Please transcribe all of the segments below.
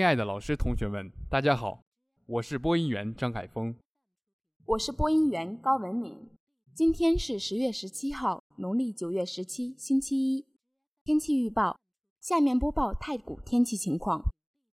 亲爱的老师、同学们，大家好，我是播音员张凯峰，我是播音员高文敏。今天是十月十七号，农历九月十七，星期一。天气预报：下面播报太谷天气情况。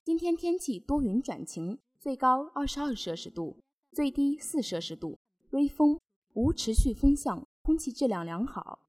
今天天气多云转晴，最高二十二摄氏度，最低四摄氏度，微风，无持续风向，空气质量良好。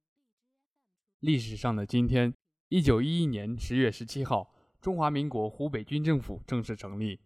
历史上的今天，一九一一年十月十七号。中华民国湖北军政府正式成立。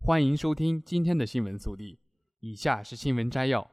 欢迎收听今天的新闻速递。以下是新闻摘要：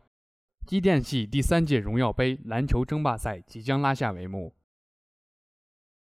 机电系第三届荣耀杯篮球争霸赛即将拉下帷幕。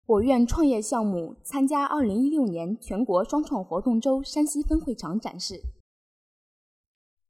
我院创业项目参加2016年全国双创活动周山西分会场展示。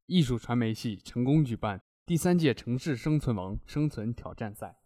艺术传媒系成功举办第三届城市生存王生存挑战赛。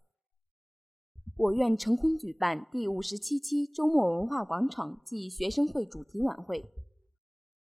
我院成功举办第五十七期周末文化广场暨学生会主题晚会。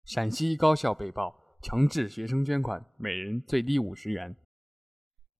陕西高校被曝强制学生捐款，每人最低五十元。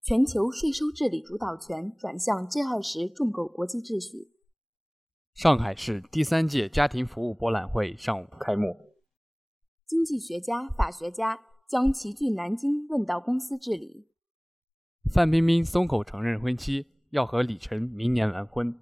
全球税收治理主导权转向 G 二十重构国际秩序。上海市第三届家庭服务博览会上午开幕。经济学家、法学家将齐聚南京问道公司治理。范冰冰松口承认婚期。要和李晨明年完婚，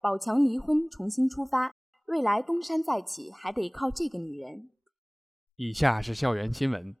宝强离婚重新出发，未来东山再起还得靠这个女人。以下是校园新闻。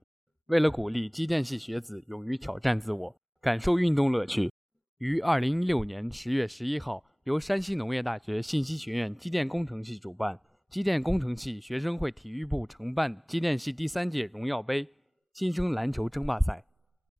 为了鼓励机电系学子勇于挑战自我，感受运动乐趣，于二零一六年十月十一号，由山西农业大学信息学院机电工程系主办，机电工程系学生会体育部承办机电系第三届荣耀杯新生篮球争霸赛。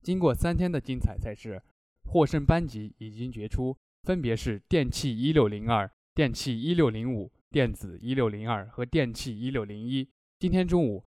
经过三天的精彩赛事。获胜班级已经决出，分别是电气一六零二、电气一六零五、电子一六零二和电气一六零一。今天中午，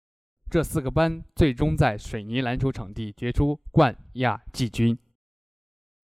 这四个班最终在水泥篮球场地决出冠亚季军。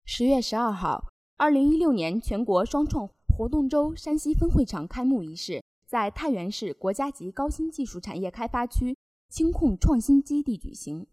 十月十二号，二零一六年全国双创活动周山西分会场开幕仪式在太原市国家级高新技术产业开发区轻控创新基地举行。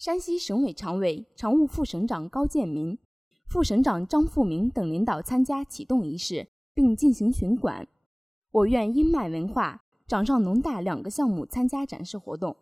山西省委常委、常务副省长高建民、副省长张富明等领导参加启动仪式，并进行巡馆。我院音脉文化、掌上农大两个项目参加展示活动。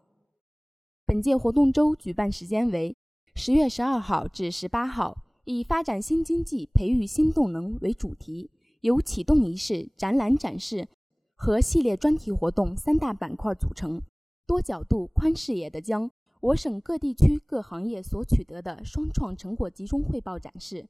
本届活动周举办时间为十月十二号至十八号，以“发展新经济，培育新动能”为主题，由启动仪式、展览展示和系列专题活动三大板块组成，多角度、宽视野的将。我省各地区各行业所取得的双创成果集中汇报展示。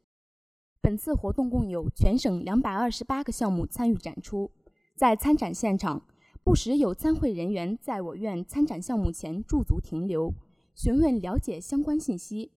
本次活动共有全省两百二十八个项目参与展出。在参展现场，不时有参会人员在我院参展项目前驻足停留，询问了解相关信息，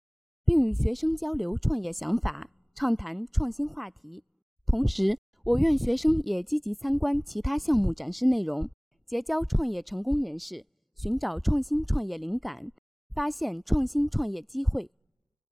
并与学生交流创业想法，畅谈创新话题。同时，我院学生也积极参观其他项目展示内容，结交创业成功人士。寻找创新创业灵感，发现创新创业机会。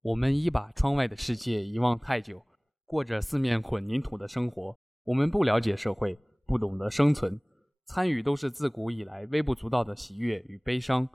我们已把窗外的世界遗忘太久，过着四面混凝土的生活。我们不了解社会，不懂得生存。参与都是自古以来微不足道的喜悦与悲伤。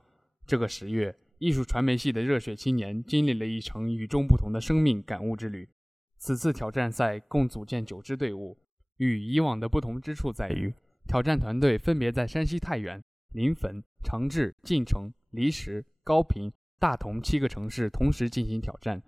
这个十月，艺术传媒系的热血青年经历了一程与众不同的生命感悟之旅。此次挑战赛共组建九支队伍，与以往的不同之处在于，挑战团队分别在山西太原。临汾、长治、晋城、离石、高平、大同七个城市同时进行挑战，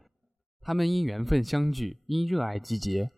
他们因缘分相聚，因热爱集结。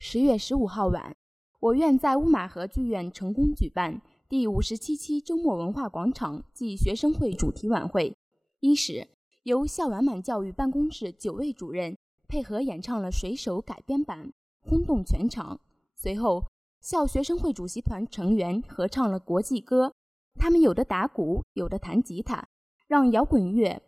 十月十五号晚，我院在乌马河剧院成功举办第五十七期周末文化广场暨学生会主题晚会。一时，由校完满教育办公室九位主任配合演唱了《水手》改编版，轰动全场。随后。校学生会主席团成员合唱了国际歌，他们有的打鼓，有的弹吉他，让摇滚乐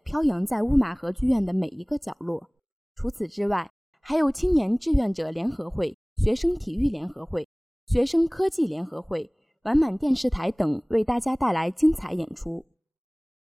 飘扬在乌马河剧院的每一个角落。除此之外，还有青年志愿者联合会学生体育联合会、学生科技联合会、完满电视台等为大家带来精彩演出。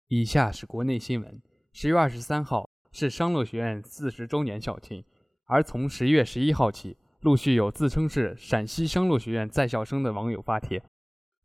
以下是国内新闻：十月二十三号是商洛学院四十周年校庆，而从十月十一号起，陆续有自称是陕西商洛学院在校生的网友发帖，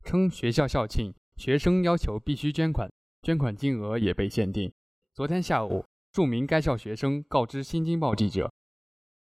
称学校校庆，学生要求必须捐款，捐款金额也被限定。昨天下午，著名该校学生告知《新京报》记者，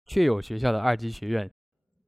确有学校的二级学院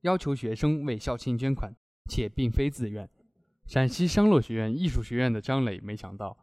要求学生为校庆捐款，且并非自愿。陕西商洛学院艺术学院的张磊没想到，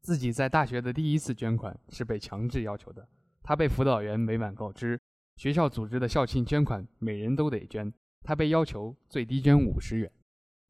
自己在大学的第一次捐款是被强制要求的。他被辅导员每晚告知，学校组织的校庆捐款每人都得捐，他被要求最低捐五十元。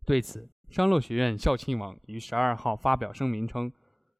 对此，商洛学院校庆网于十二号发表声明称，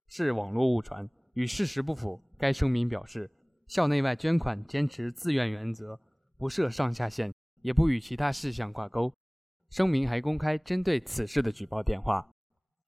是网络误传。与事实不符。该声明表示，校内外捐款坚持自愿原则，不设上下限，也不与其他事项挂钩。声明还公开针对此事的举报电话。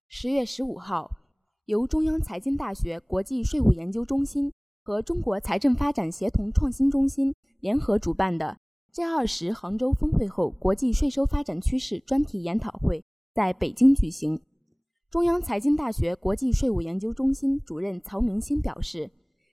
十月十五号，由中央财经大学国际税务研究中心和中国财政发展协同创新中心联合主办的 G 二十杭州峰会后国际税收发展趋势专题研讨会在北京举行。中央财经大学国际税务研究中心主任曹明星表示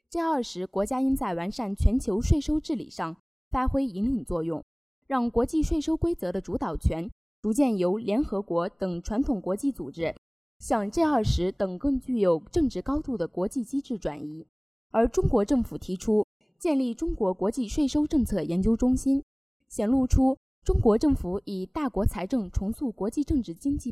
，G20 国家应在完善全球税收治理上发挥引领作用，让国际税收规则的主导权逐渐由联合国等传统国际组织向 G20 等更具有政治高度的国际机制转移。而中国政府提出建立中国国际税收政策研究中心，显露出中国政府以大国财政重塑国际政治经济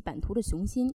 版图的雄心。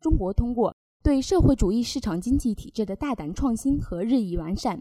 中国通过对社会主义市场经济体制的大胆创新和日益完善，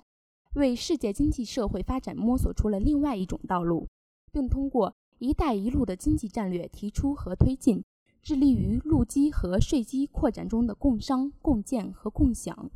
为世界经济社会发展摸索出了另外一种道路，并通过“一带一路”的经济战略提出和推进，致力于路基和税基扩展中的共商、共建和共享。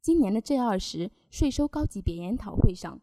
今年的 G20 税收高级别研讨会上，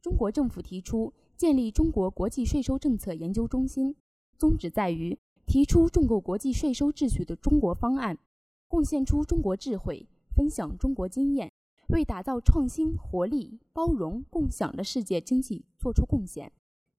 中国政府提出建立中国国际税收政策研究中心，宗旨在于。提出重构国际税收秩序的中国方案，贡献出中国智慧，分享中国经验，为打造创新、活力、包容、共享的世界经济做出贡献。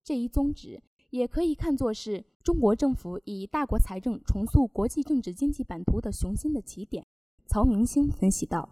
这一宗旨也可以看作是中国政府以大国财政重塑国际政治经济版图的雄心的起点。曹明星分析道：“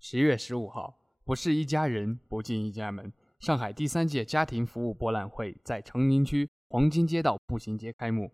十月十五号，不是一家人，不进一家门。上海第三届家庭服务博览会在长宁区黄金街道步行街开幕。”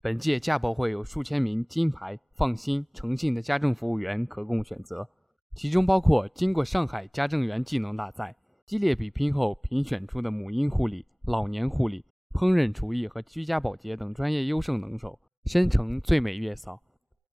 本届家博会有数千名金牌、放心、诚信的家政服务员可供选择，其中包括经过上海家政员技能大赛激烈比拼后评选出的母婴护理、老年护理、烹饪厨艺和居家保洁等专业优胜能手，申成最美月嫂。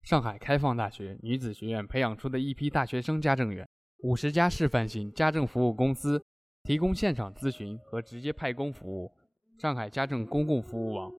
上海开放大学女子学院培养出的一批大学生家政员，五十家示范性家政服务公司提供现场咨询和直接派工服务。上海家政公共服务网。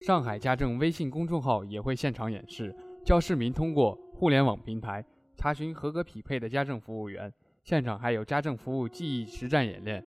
上海家政微信公众号也会现场演示，教市民通过互联网平台查询合格匹配的家政服务员。现场还有家政服务技艺实战演练。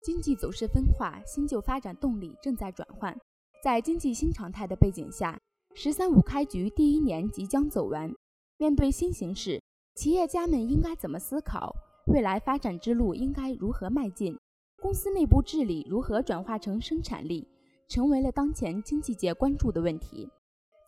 经济走势分化，新旧发展动力正在转换。在经济新常态的背景下，“十三五”开局第一年即将走完。面对新形势，企业家们应该怎么思考？未来发展之路应该如何迈进？公司内部治理如何转化成生产力？成为了当前经济界关注的问题。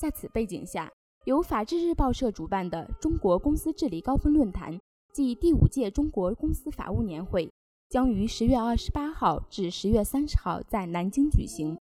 在此背景下，由法制日报社主办的中国公司治理高峰论坛暨第五届中国公司法务年会将于十月二十八号至十月三十号在南京举行。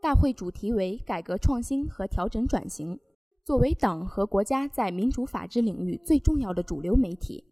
大会主题为改革创新和调整转型。作为党和国家在民主法治领域最重要的主流媒体，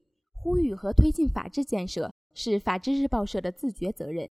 呼吁和推进法治建设是法治日报社的自觉责任。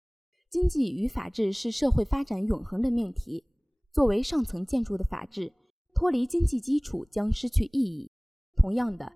经济与法治是社会发展永恒的命题。作为上层建筑的法治，脱离经济基础将失去意义。同样的，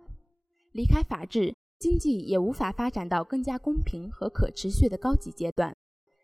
离开法治，经济也无法发展到更加公平和可持续的高级阶段。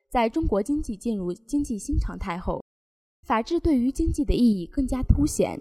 在中国经济进入经济新常态后，法治对于经济的意义更加凸显。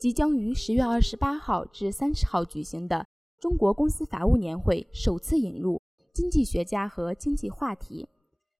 即将于十月二十八号至三十号举行的中国公司法务年会，首次引入经济学家和经济话题。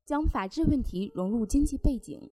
将法治问题融入经济背景，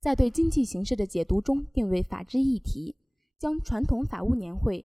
在对经济形势的解读中定位法治议题，将传统法务年会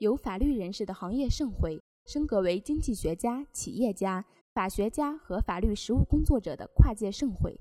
由法律人士的行业盛会升格为经济学家、企业家、法学家和法律实务工作者的跨界盛会。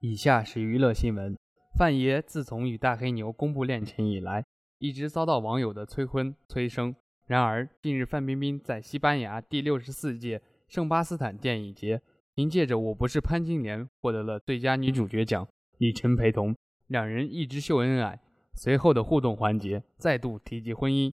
以下是娱乐新闻：范爷自从与大黑牛公布恋情以来，一直遭到网友的催婚催生。然而，近日范冰冰在西班牙第六十四届圣巴斯坦电影节，凭借着《我不是潘金莲》获得了最佳女主角奖，李晨陪同，两人一直秀恩爱。随后的互动环节再度提及婚姻，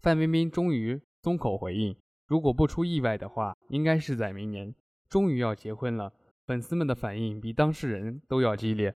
范冰冰终于松口回应：如果不出意外的话，应该是在明年，终于要结婚了。粉丝们的反应比当事人都要激烈。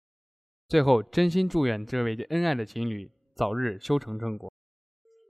最后，真心祝愿这位恩爱的情侣早日修成正果。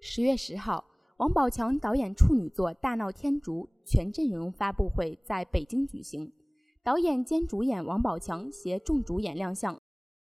十月十号，王宝强导演处女作《大闹天竺》全阵容发布会在北京举行，导演兼主演王宝强携众主演亮相，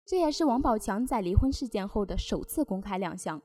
这也是王宝强在离婚事件后的首次公开亮相。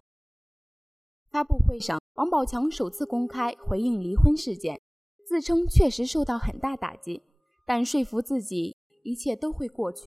发布会上，王宝强首次公开回应离婚事件，自称确实受到很大打击。但说服自己一切都会过去。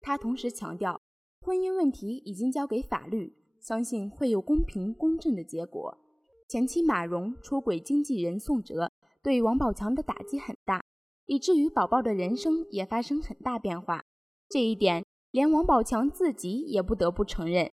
他同时强调，婚姻问题已经交给法律，相信会有公平公正的结果。前妻马蓉出轨经纪人宋哲，对王宝强的打击很大，以至于宝宝的人生也发生很大变化。这一点，连王宝强自己也不得不承认。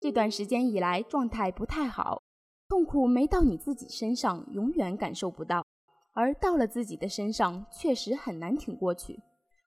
这段时间以来状态不太好，痛苦没到你自己身上，永远感受不到。而到了自己的身上，确实很难挺过去。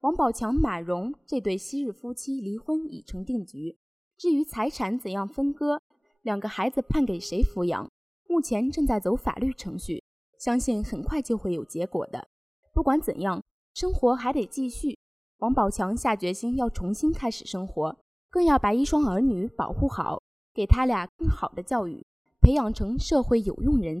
王宝强、马蓉这对昔日夫妻离婚已成定局，至于财产怎样分割，两个孩子判给谁抚养，目前正在走法律程序，相信很快就会有结果的。不管怎样，生活还得继续。王宝强下决心要重新开始生活，更要把一双儿女保护好，给他俩更好的教育，培养成社会有用人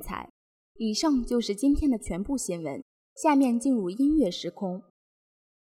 才。以上就是今天的全部新闻，下面进入音乐时空。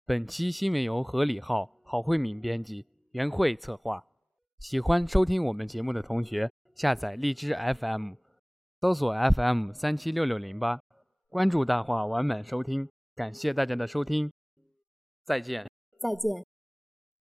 本期新闻由何李浩、郝慧敏编辑，袁慧策划。喜欢收听我们节目的同学，下载荔枝 FM，搜索 FM 三七六六零八，关注大话完满收听。感谢大家的收听，再见。再见。